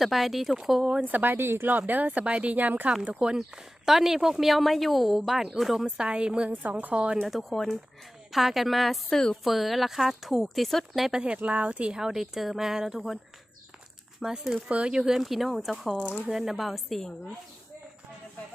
สบายดีทุกคนสบายดีอีกรอบเด้อสบายดียามค่ำทุกคน ตอนนี้พวกเมียวมาอยู่บ้านอุดมไซเมืองสองคอนนะทุกคน พากันมาสื่อเฟอราคาถูกที่สุดในประเทศลาวที่เราได้เจอมาแล้วทุกคน มาสื่อเฟออยู่เฮือนพี่น้องเจ้าของเฮือนนาบ่าวสิง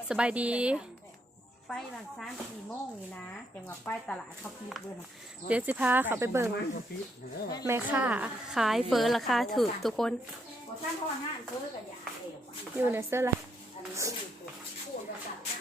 สบายดี ไปหลังสามสี่โมงนี่นะจังหวะไปตลาดเขาพิดเบิ่งเดี๋ยวสิพาเขาไปเบิ่งแม่ค้าขายเฟอราคาถูกทุกคนพอท่านพ่อห้านเพิ่นก็อยากเอวอะอยู่ในเสื้อละ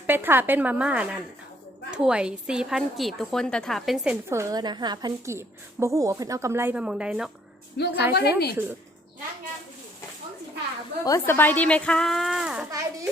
เป็ดถาเป็นมาม่านั่นถ้วยสี่พันกีบทุกคนแต่ถาเป็นเซนเฟอร์นะหาพันกีบบ่หูว่าเพิ่นเอากำไรมามองใดเนาะขายเพิ่ถือโอ้ยสบายดีไหมคะสบายดี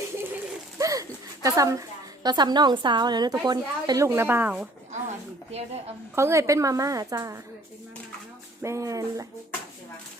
กระซำ กระซำน้องสาวนะเนี่ยทุกคนเป็นลุงนะบ่าวเอาอันเดียวเด้อเอาเขาเอ่ยเป็นมาม่าจ้าเป็นมาม่าเนาะแม่นละ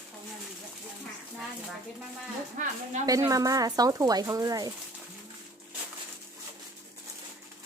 เขางานนั่นเป็นมาม่าห้ามมันเนาะเป็นมาม่าสองถ้วยของเอ่ย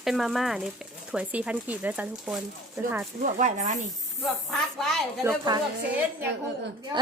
เป็นมาม่านี่ถ้วยสี่พันกีบแล้วจ้าทุกคนจะหาลวกไว้แล้ววะนี่ลวกพักไว้ก็เลยบ่ลวกเส้นอย่างกูเดียว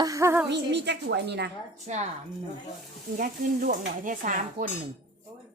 มีมีจักถ้วยนี่นะสามมีได้ขึ้นลวกหน่อยแค่สามคนหนึ่ง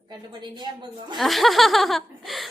กันบ่ได้เนี้ยเบิ่งว่า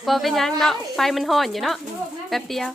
พอเป็นยังเนาะไฟมันห่อนอยู่เนาะแป๊บเดียว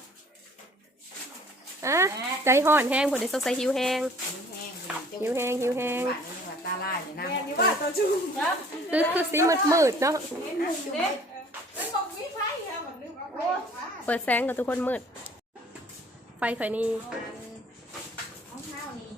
อะใจห่อนแห้งผลได้สดใสหิวแห้งแห้งเลยหิวแห้งหิวแห้งบ้านนี่ว่าตาลายเลยนะแม่นี่ว่าตัวชุ่มนะคือคือสีมืดมืดๆเนาะเห็นหมูเด้มันบอกมีไฟครับมันนึกว่าไฟฟ้า เปิดแสงกับทุกคนมืด ไฟข่อยนี่ เอาข้าวนี่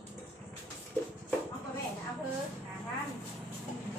เอาไปแม่เอาเพิ่มหาบ้าน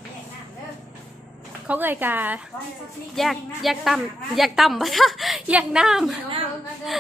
แยกน้ำเด้อ เขาเอ่ยกาแยกแยกต่ำแยกต่ำปะแยกน้น้ำก็เด้อ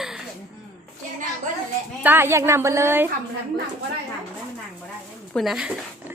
แยกน้ำเบิ้ลแหละำจ้าแยกน้ำไปเลยทำน้ำหนังก็ได้ทำได้มันหนังก็ได้ปุ่นะ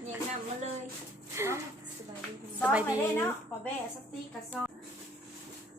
แยกน้ำมาเลยสบายดีเนาะปอแบ่สติกระซอง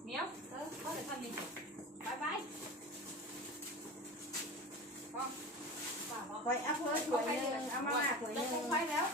เมียวเออเขาจะทำนี่บายบายคอยเอาเพิ่มถั่วนึงเอามาถั่วนึงไฟแล้ว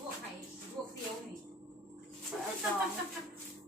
ลวกไข่ลวกเซียวนี่ สอง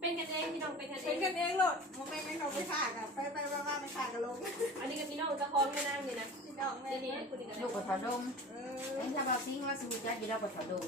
เป็นกันเองพี่น้องเป็นกันเอเป็นงกันเองโลดมันไม่ไม่เขาไปฆ่ากันไปไปมามาไม่ฆ่ากันลงอันนี้กับพี่น้องจะคล้องไม่นั่งเลยนะพี่น้องแม่นี่นี่คุณกันลูกกระถาดมเอไอ้อถ้าบาซิงว่าสูจัดอยู่แล้วกระถาดม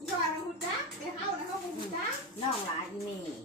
อีว่าเราหุ่นจักเดี๋ยวเฮานะเฮาหุ่นจักน้องหลายอีเมย์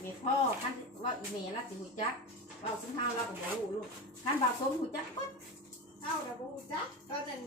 เมียพ่อท่านว่าอีเมย์ละสิหูจักเราซึ่งเฮาเราก็บ่รู้ลูกท่านบาสมหูจักปั๊บเฮาน่ะบ่หุ่นจักตอนนั้น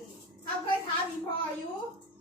เฮาเคยถามอีพ่ออยู่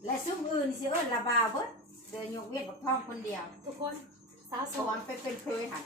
และซุ่มอื่นสิเอิ้นละบาวเบิด เดินยกเวทบักทองคนเดียวทุกคนสาวสสออนนไปเป็นเคยหัน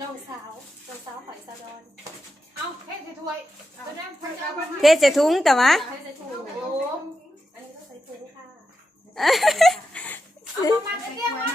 น้องสาวน้องสาวข่อยสะดอนเอาเฮ็ดให้ถ้วยก็ได้เพิ่นเอาเพิ่นเทใส่ถุงแต่ว่าให้ใส่ถุงโอ้อันนี้ต้องใส่ถุงค่ะเอามามาเรียกมา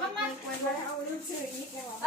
มามาเพิ่นเอาลืมชื่ออีกแล้วว่า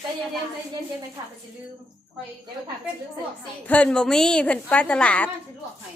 ใจเย็นๆใจเย็นๆไปค่ะมันจะลืมคอยเดี๋ยวไปค่ะมันจะลืมใส่สีเพิ่นบ่มีเพิ่นไปตลาดสิลวกให้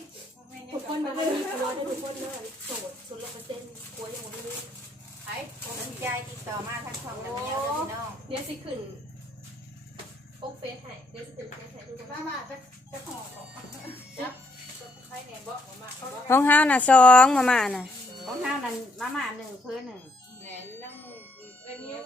ทุกคนมันไม่มีครัวได้ทุกคนเลยโสดโสดร้อยเปอร์เซ็นต์ สนใจติดต่อมาทางช่องน้ำเงี้ยวพี่น้องเดี๋ยวสิขึ้นโอ๊กเฟสให้เดี๋ยวสิขึ้นเฟสให้ทุกคนมามาจะจะห่อของจับใครแหน่บ่มาเขาของเฮาน่ะสองมาม่าน่ะของข้าวนั้นมาม่าหนึ่งเพื่อหนึ่งแหน่นั่งเอ็นนิ้ว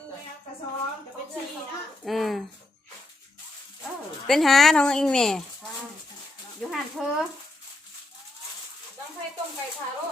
กระซองจะเป็นชีนะอืมเออเป็นหาของอิงแม่อยู่หันเธอต้องให้ต้มไก่ทาโร่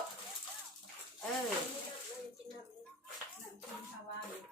เออ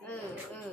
เออเออ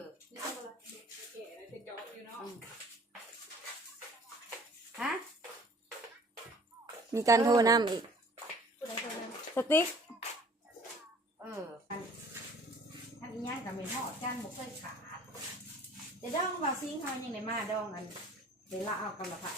ฮะมีการโทรนํอีก สติ๊ก เออท่านท่านอีหยังกับเป็นห่อจานบุกเคยขาดจะดองว่าซิงเขายังไงมาดองอันเดี๋ยวเราเอากันละค่ะ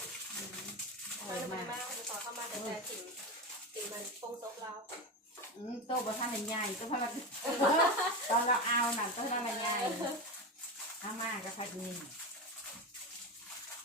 เอมาอจะมามาจะต่อเข้ามาแต่แต่สิ่งสิ่งมันปงซกเรา อืมโตบ่ท่านเป็นใหญ่โตเพราะว่าตอนเราเอาน่ะโตเราเป็นใหญ่เอามากับใครดี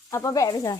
เอาปลาแบะไปใส่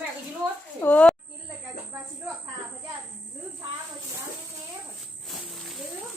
แม่ก็ยืดโอ้กินเลยกันบาชิลวกทาพระเจ้าลืมท้ามาสิเอาแน่ๆลืม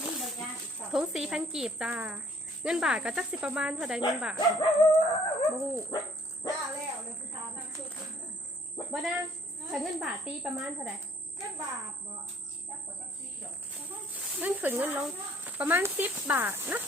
นี่เลยจ้าอีกสองทงสีพันกีบจ้า เงินบาทก็จักสิประมาณเท่าใดเงินบาทโอ้โหจ้าแล้วเลยพุทธานั่งสุดว่านะถ้าเงินบาทตีประมาณเท่าใดแค่บาทบ่จักกว่าจักซีดอก เงินขึ้นเงินลงประมาณสิบบาทนะ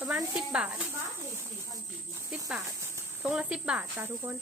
ประมาณสิบบาทสิบบาททงละสิบบาทจ้าทุกคน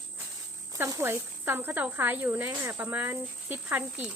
ซ้ำถวยซ้ำเขาเจ้าขายอยู่ในหาประมาณสิบพันกีบ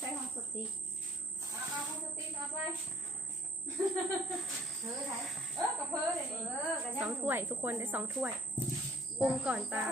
ใช้ห้องสติกเอาเอาห้องสติกเอาไปเธอไทยเออกระเพาะเลยเอนี่อกันสองถ้วยทุกคนได้สองถ้วยปรุงก่อนจ้า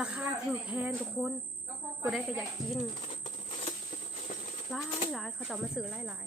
ราคาถูกแพงทุกคนกระเพาะกูได้ก็อยากกิน หลายหลายเขาจะเอามาซื้อหลายหลาย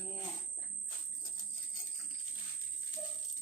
เนี่ย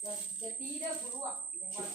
เดี๋ยวเดี๋ยวตีเด้อกูลวกเดี๋ยววัน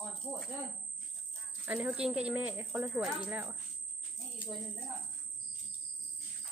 อ่อนโพดเด้ออันนี้เขากินกับอีแม่คนละถ้วยอีกแล้วนี่อีกตัวหนึ่งเด้อ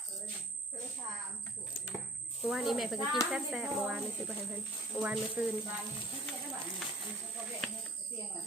เออเนี่ยเธอชามสวยนะเมื่อวานนี้แม่เพิ่งก็กินแซ่บๆเมื่อวานไม่ซื้อไปให้เพิ่นเมื่อวานเมื่อคืนบานนี้ที่เนี่ยได้บ้านนี้มันก็พอแบ่งให้เตียงอะ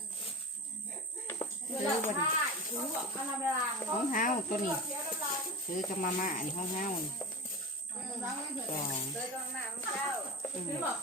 เธอวัน ใช่กูลวกมันละเวลาห้องเฮาตัวนี้เดี๋ยวเราซื้อกับมาม่านี่ห้องเฮานี่ล้างไม่เถสอะองโดยรองน้ำเจ้าคือบอก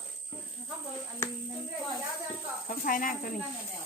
เขาบอกอันนั้นก่อนแล้วเดี๋ยวก่อนห้องไฟนั่งตัวนี้นั่นแหละ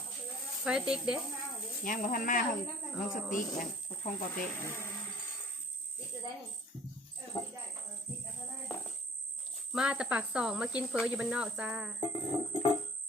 ไฟติ๊กเด้ยังบ่ทันมาห้องห้องสติ๊กอันห้องปอเป๊ะอันติ๊กจะได้นี่มาแต่ปากสองมากินเฟออยู่บ้านนอกจ้า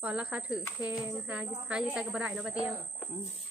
ปอนราคาถือแพงหาอยู่หาอยู่ใส่กับบ่ได้เนาะปะเตียงอืมแ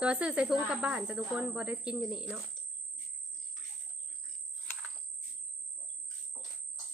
ต่ว่าซื้อใส่ถุงกลับบ้านจะทุกคนบ่ได้กินอยู่นี่เนาะ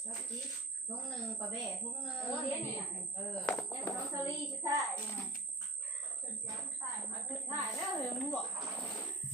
แล้วติ๊กทุ่งหนึ่งปลาแบ่ทุ่งหนึ่งเออเนี่ยเออยังน้องเชอรี่จะได้ยังไงถ่ายมาถ่ายแล้วเหรอมึงบอก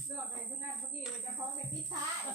เลือกไปคนนั้นคนนี้จะพร้อมจะพิซซ่าไม่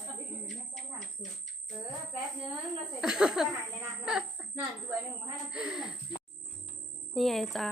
ใช่หนังสุดเออแป๊บนึงเราเสร็จแล้วก็หายในนั้นะนั่นด้วยหนึ่งมาให้น้ำพึ่งน่ะนี่ไงจ้า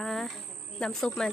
น้ำซุปมัน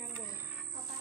ยังบ่เข้าไป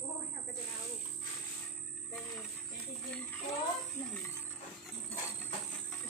โอ้ยเอาไปจะเอาลูกเป็นเป็นจริงโอ้หนึ่ง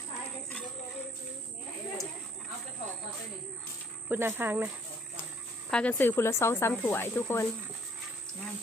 ถ่ายกันสิบโลเลยเอาไปถอดก่อนไปหนึ่งคุณนาทางนะ พากันซื้อพุละสองสามถ้วยทุกคนนั่น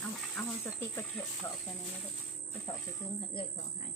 เอาเอาห้องสติ๊กไปเถอะเถาะกันเลยนะลูกไปเถาะใส่ทุ่งให้เอื้อยเถาะให้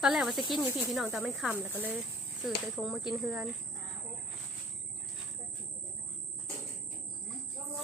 ตอนแรกว่าจะกินอยู่พี่พี่น้องแต่มันคำแล้วก็เลยซื้อใส่ถุงมากินเฮือน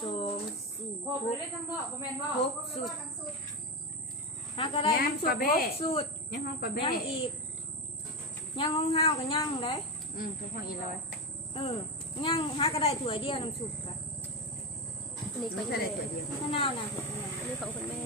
สองสี่โอ้ไปได้ทั้งนอกบ่แม่นว่าหกสุดถ้าก็ได้น้ำสุดหกสูตรยังห้องปลาแบ่ยังอีกยังห้องห้าวก็ยังเลยอืมทุกห้องอีร้อยเออยังหาก็ได้ถ้วยเดียวน้ำสุกกะอันนี้ก็ไม่อีใช่แม่ได้ตัวเดียวมะนาวนะอันนี้ของคุณแม่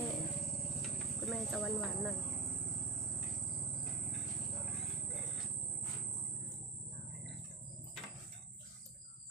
คุณแม่จะหวานหวานๆหน่อย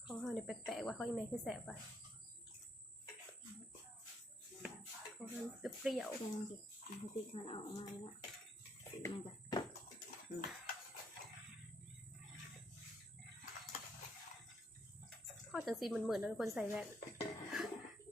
ของเขาเนี่ยแปลกๆว่าเขาอีแม่คือแสบป่ะ เขาเปรี้ยวยังสิติ๊กมันออกมาแล้วติ๊กมันกะๆข้อจังซีมันเหมือนแล้วคนใส่แว่น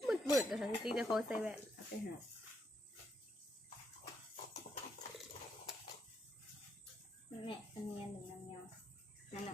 มืดมืดๆเลยค่ะจริงๆแต่เขาใส่แว่นเอาไปหาแม่อันนี้อันหนึ่งน้ำเงี้ยวนั่นแหละ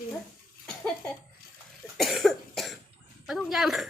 ดีเอาทุงยางมา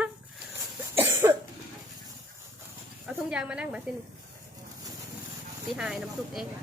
เอาทุ งยางมานั่งมาสินสีหายน้ำซุปเองแล้ว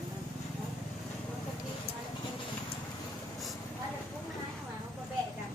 เดี๋ยวพวกไม้เอามาเขาก็แบะกัน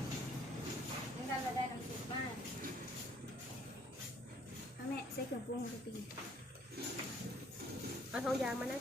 นี่กันเราได้น้ำสุกมากเอาแม่ใส่เครื่องปรุงให้ตีเอาทุงยางมานั่ง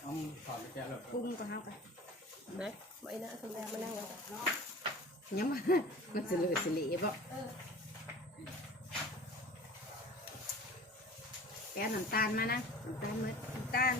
เอาถอดไปแกะเลยปรุงก็เอาไป นะบอกไอ้นะเอาทุงยางมานั่งไว้ยังมามันสิเลยสิเละบ่แกะน้ำตาลมานะน้ำตาลมืดน้ำตาล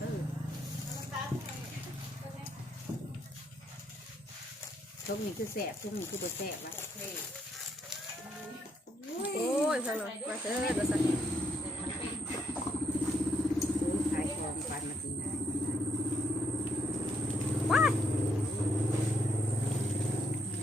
เออทุกนี่คือแสบทุกนี่คือบ่แสบวะโอ้ยพังหน่อยมาเถอะมาใส่โอ้ยขายของปันมาจริงนะ ว้าย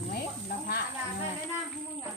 เฮ้ยน้ำผ้า อยากได้ได้น้ำให้มึงอะ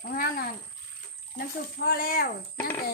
ของห้าวน่ะน้ำ สุกพอแล้วนั่นแต่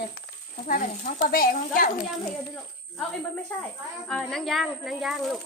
ของใครไปไหนของปลาแบะของเจ้าทุงยางให้เดี๋ยวเอาเอ็มไม่ใช่เออนั่งย่างนั่งย่างลูก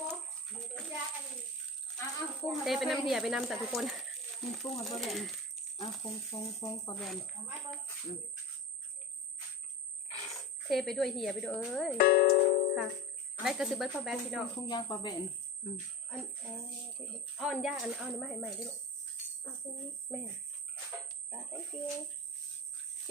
เอาเอาปรุงเดเป็นน้ำเหี่ยไปนำจากทุกคนมีปรุงกับปลาแบนเอาปรุงปรุงปรุงปลาแบนเทไปด้วยเหี่ยไปด้วยเอ้ยค่ะได้กระสือเบิร์ดพอแบงค์พี่น้องปรุงย่างปลาแบนอืมอันเอ่ออ่อนย่างอันเอาอันนี้มาให้ใหม่ดิลูกเอาตรงนี้แม่ตา thank you กิน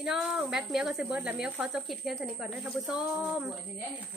พี่น้องแบทเมียวก็สิเบิร์ดแล้วเมียวขอจบคลิปเพียงเท่านี้ก่อนนะท่านผู้ชม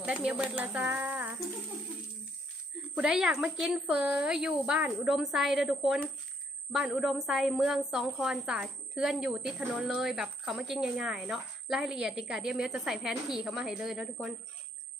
แบทเมียวเบิร์ดแล้วจ้าผู้ใดอยากมากินเฟออยู่บ้านอุดมไซเด้อทุกคน บ้านอุดมไซเมืองสองคอนจ้ะเพื่อนอยู่ติดถนนเลยแบบเขามากินง่ายๆเนาะรายละเอียดดีกว่าเดียเมียวจะใส่แผนที่เขามาให้เลยนะทุกคน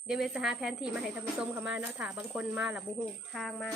เดี๋ยวเมียวจะหาแผนที่มาให้ท่านผู้ชมเขามาเนาะถ้าบางคนมาหลับบูหูทางมา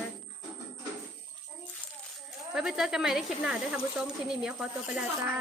ไว้ไปเจอกันใหม่ในคลิปหน้าด้วยท่านผู้ชมคลิปนี้เมียวขอตัวไปแล้วจ้า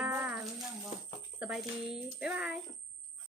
สบายดี บ๊ายบาย